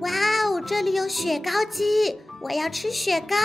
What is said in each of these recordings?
哇哦，这里有雪糕机，我要吃雪糕。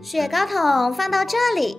雪糕桶放到这里，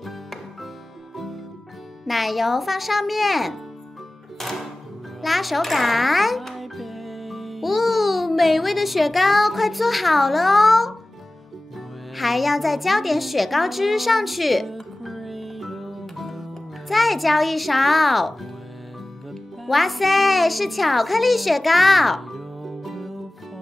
奶油放上面，拉手杆。哦，美味的雪糕快做好了哦，还要再浇点雪糕汁上去，再浇一勺。哇塞，是巧克力雪糕！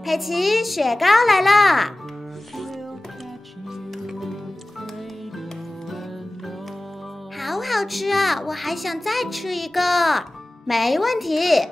佩奇，雪糕来了。好好吃啊！我还想再吃一个，没问题。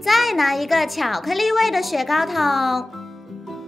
再拿一个巧克力味的雪糕桶，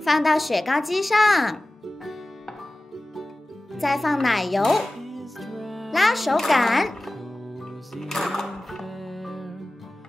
放到雪糕机上，再放奶油，拉手杆。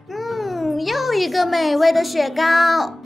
嗯，又一个美味的雪糕，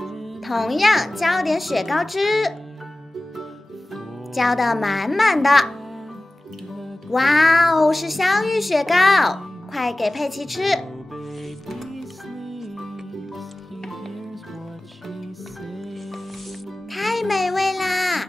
同样浇点雪糕汁，浇的满满的。哇哦，是香芋雪糕，快给佩奇吃！太美味啦！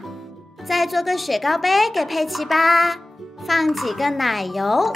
再做个雪糕杯给佩奇吧，放几个奶油，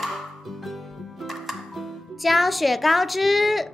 浇雪糕汁，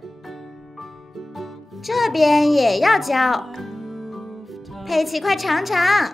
这边也要浇。佩奇，快尝尝！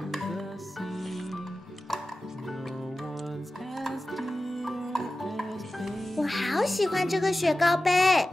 我好喜欢这个雪糕杯，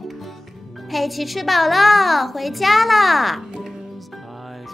佩奇吃饱了，回家了。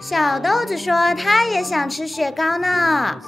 小豆子说他也想吃雪糕呢，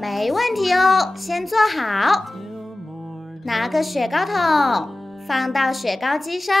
没问题哦，先做好，拿个雪糕桶放到雪糕机上，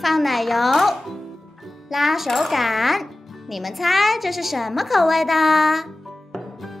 放奶油，拉手杆，你们猜这是什么口味的？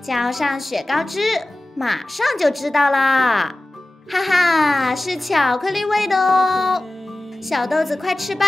浇上雪糕汁，马上就知道了。哈哈，是巧克力味的哦，小豆子快吃吧！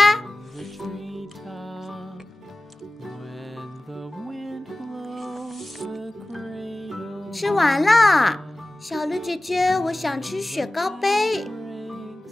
吃完了，小绿姐姐，我想吃雪糕杯。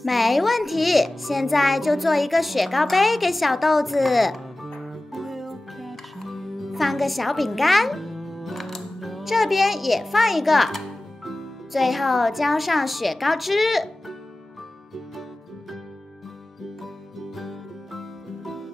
没问题，现在就做一个雪糕杯给小豆子，放个小饼干，这边也放一个。最后浇上雪糕汁，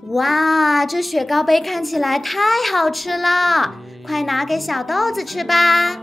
哇，这雪糕杯看起来太好吃了！快拿给小豆子吃吧。